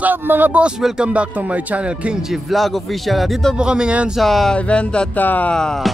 What's up mga boss? Welcome back to my channel King G Vlog Official. Dito po kami ngayon sa event at uh,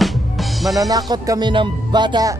mananakot kami ng bata.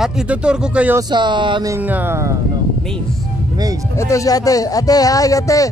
At itutur ko kayo sa aming uh, ano, Maze. maze. Ito si ate, ate, hi ate.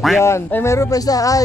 Yan, ay meron pa isa, hi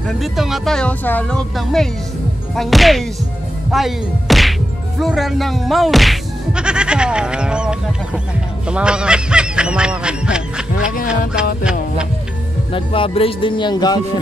Nandito nga tayo sa loob ng maze Ang maze ay plural ng mouse Ah, Tumawa ka. Tumawa ka. Ang laki na ng tawa tayo Nagpa-brace din yung gago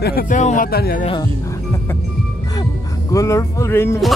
Ito yung mata niya? Colorful rainbow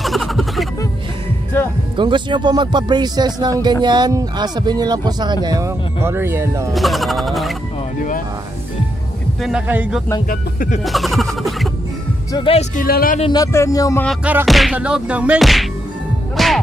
so, Kung gusto nyo po magpa-braces ng ganyan, ah, sabihin nyo lang po sa kanya yung color yellow. Ah. Oh, di ba? Ito yung nakahigot ng kat. so guys, kilalanin natin yung mga karakter sa loob ng maze. Tara!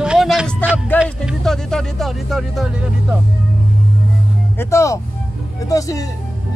So unang stop guys, dito, dito, dito, dito, dito, dito, dito. Ito, ito si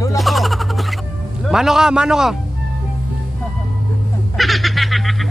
Lola ko. Mano ka, mano ka.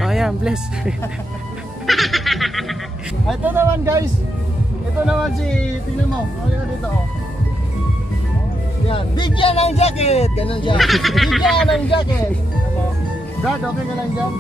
Oh, ayan, bless. Ito naman guys, ito naman si, tingnan mo, oh, yan dito oh. Yan, bigyan ng jacket, ganun siya. Bigyan ng jacket. Brad, okay ka lang dyan?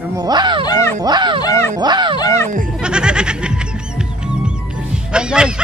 Wow! Wow! Wow! Ay. Yan guys,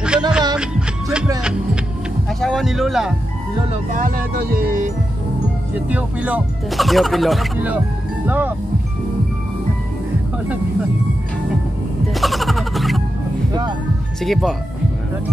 ito naman, siyempre, asawa ni Lola. Si Lolo, pangalan ito si, si Tio Pilo. Yo, pilo. Tio Pilo. Lo! Sige po.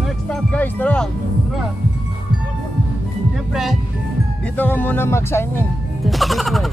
Next stop guys, tara. Tara. Siyempre, dito ka muna mag-sign in. This way.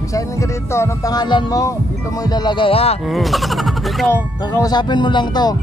Mag-sign in ka dito. Anong pangalan mo? Dito mo ilalagay ha. Mm. Dito, kakausapin mo lang to.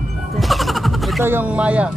Ito yung Maya.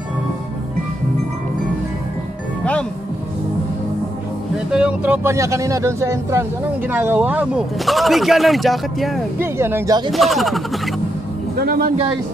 Come. Ito yung tropa niya kanina doon sa entrance. Anong ginagawa mo? Bigyan ng jacket yan. Bigyan ng jacket niya. Ito naman guys,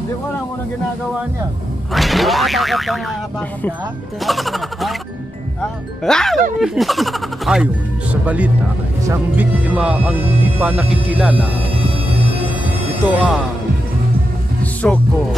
hindi ko alam kung anong ginagawa niya. Nakakatakot ka, nakakatakot ka, ha? Ha? Ha? Ayon sa balita, isang biktima ang hindi pa nakikilala. Ito ang Soko.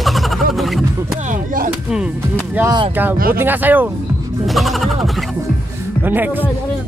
Yan, Mm, mm. yan. Buti nga sa'yo. Ito next.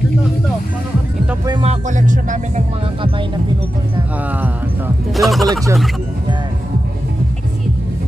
Dito, dito. Ito po yung mga collection namin ng mga kamay na pinutol namin. Ah, ito. Ito yung collection. Yan.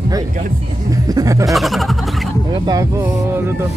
Hey, God. Nakatako, ano to?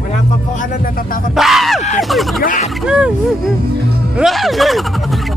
Wala pa po ano natatakot. Hey! Dito, dito,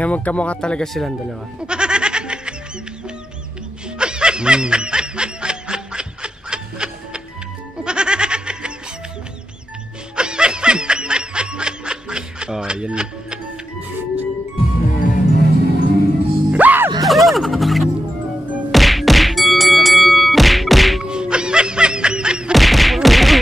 Yan, magkamukha talaga silang dalawa. Mm. oh, yun.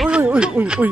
Uy, uy, uy, uy, uy, uy.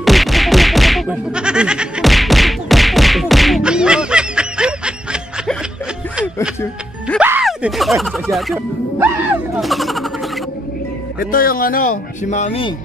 Ito yung ano, si Mami.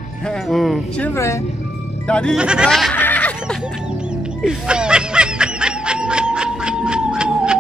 Mm. Siyempre, Daddy.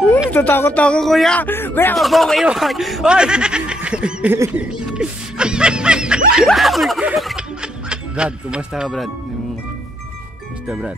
Uy, tatakot ako, kuya! Kuya, wag mo ako iwan! Ay! Brad, kumusta ka Brad? Kumusta Brad?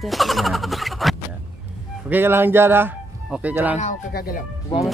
Okay ka lang dyan ha? Okay ka lang? ako kagagalaw. Buwan mo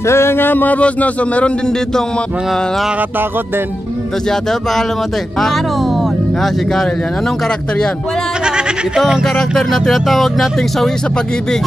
So yun nga mga boss no, so meron din dito mga, mga nakakatakot din. Tapos si ate, ano pangalan mo ate? Carol. Ah, si Karel yan. Anong karakter yan? Wala lang. Ito ang karakter na tinatawag nating sawi sa pag-ibig.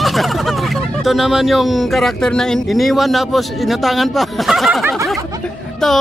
Ito naman yung karakter na in- iniwan tapos inutangan pa. Ito,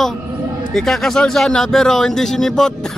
Ikakasal sana pero hindi sinipot. Ito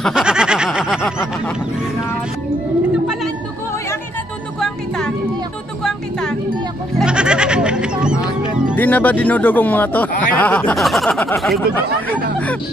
pala ang dugo. Uy, akin na tutuguan kita. Tutuguan kita. Di na ba dinudugong mga to?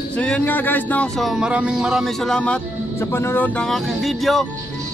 so yun nga guys no. So maraming maraming salamat sa panonood ng aking video.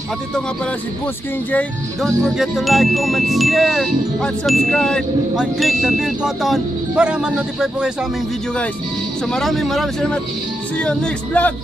At ito nga pala si Boss King J. Don't forget to like, comment, share, and subscribe. And click the bell button para man-notify po kayo sa aming video guys. So maraming maraming salamat. See you next vlog.